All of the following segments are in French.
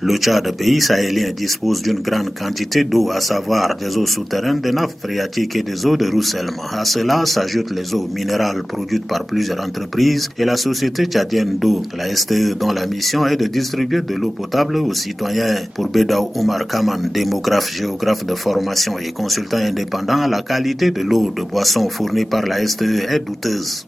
Le Tchad, pays sahélien, dispose d'une grande quantité d'eau, à savoir des eaux souterraines, des nappes phréatiques et des eaux de ruissellement. À cela s'ajoutent les eaux minérales produites par plusieurs entreprises et la société tchadienne d'eau, la STE, dont la mission est de distribuer de l'eau potable aux citoyens. Pour Bedaou Omar Kaman, démographe, géographe de formation et consultant indépendant, la qualité de l'eau de boisson fournie par la STE est douteuse.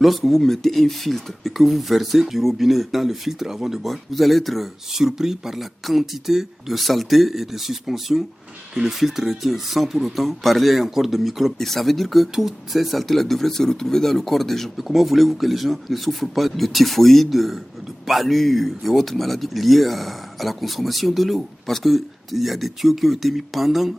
Lorsque vous mettez un filtre et que vous versez du robinet dans le filtre avant de boire, vous allez être surpris par la quantité de saleté et de suspension que le filtre retient sans pour autant parler encore de microbes. Et ça veut dire que toutes ces saletés-là devraient se retrouver dans le corps des gens. Mais comment voulez-vous que les gens ne souffrent pas de typhoïde, de palu et autres maladies liées à, à la consommation de l'eau? Parce que il y a des tuyaux qui ont été mis pendant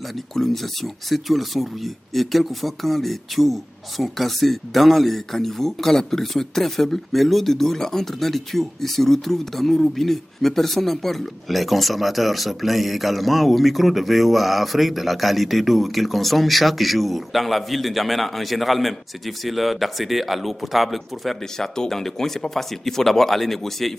la colonisation. Ces tuyaux-là sont rouillés. Et quelquefois, quand les tuyaux sont cassés dans les caniveaux, quand la pression est très faible, mais l'eau de dehors là, entre dans les tuyaux et se retrouve dans nos robinets. Mais personne n'en parle. Les consommateurs se plaignent également au micro de VOA Afrique de la qualité d'eau qu'ils consomment chaque jour. Dans la ville de N'Djamena, en général même, c'est difficile d'accéder à l'eau potable. Pour faire des châteaux dans des coins, c'est pas facile. Il faut d'abord aller négocier, il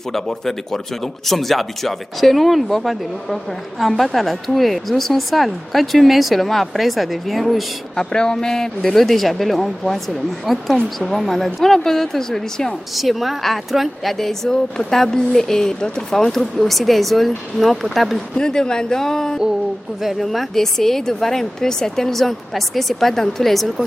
faut d'abord faire des corruptions. Donc, nous sommes déjà habitués avec. Chez nous, on ne boit pas de l'eau propre. En bas, là, tous les eaux sont sales. Quand tu mets seulement après, ça devient rouge. Après, on met de l'eau de javel, on boit seulement. On tombe souvent malade. On n'a pas d'autre solution. Chez moi, à Tron, il y a des eaux potables et d'autres fois, on trouve aussi des eaux non potables. Nous demandons au gouvernement d'essayer de voir un peu certaines zones parce que c'est pas dans toutes les zones qu'on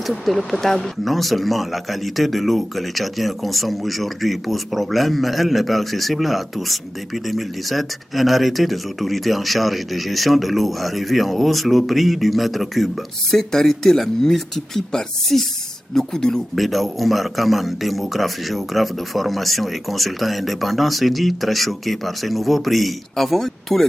trouve de l'eau potable. Non seulement la qualité de l'eau que les Tchadiens consomment aujourd'hui pose problème, mais elle n'est pas accessible à tous. Depuis 2017, un arrêté des autorités en charge de gestion de l'eau a revu en hausse le prix du mètre cube. Cet arrêté la multiplie par 6 le coût de l'eau. Bédao Omar Kaman, démographe, géographe de formation et consultant indépendant, se dit très choqué par ces nouveaux prix. Avant, tous les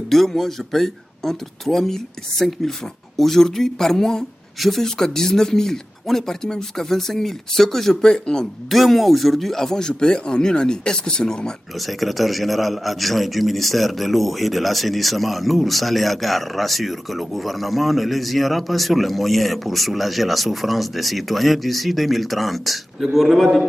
deux mois, je paye entre 3 000 et 5 000 francs. Aujourd'hui, par mois, je fais jusqu'à 19 000. On est parti même jusqu'à 25 000. Ce que je paye en deux mois aujourd'hui, avant je payais en une année. Est-ce que c'est normal? Le secrétaire général adjoint du ministère de l'eau et de l'assainissement, Nour Saléagar, rassure que le gouvernement ne lésinera pas sur les moyens pour soulager la souffrance des citoyens d'ici 2030. Le gouvernement du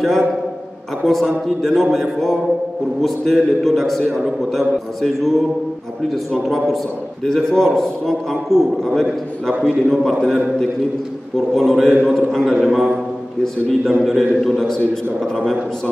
Tchad a consenti d'énormes efforts pour booster le taux d'accès à l'eau potable à ce jour à plus de 63%. Des efforts sont en cours avec l'appui de nos partenaires techniques pour honorer notre engagement qui est celui d'améliorer le taux d'accès jusqu'à 80%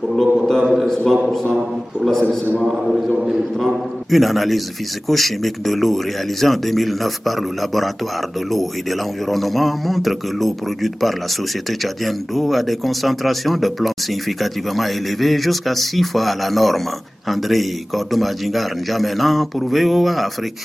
pour l'eau potable et 60% pour l'assainissement à l'horizon 2030. Une analyse physico-chimique de l'eau réalisée en 2009 par le laboratoire de l'eau et de l'environnement montre que l'eau produite par la société tchadienne d'eau a des concentrations de plomb significativement élevées jusqu'à 6 fois la norme. André Kodoumadjingar N'Djamena pour VOA Afrique.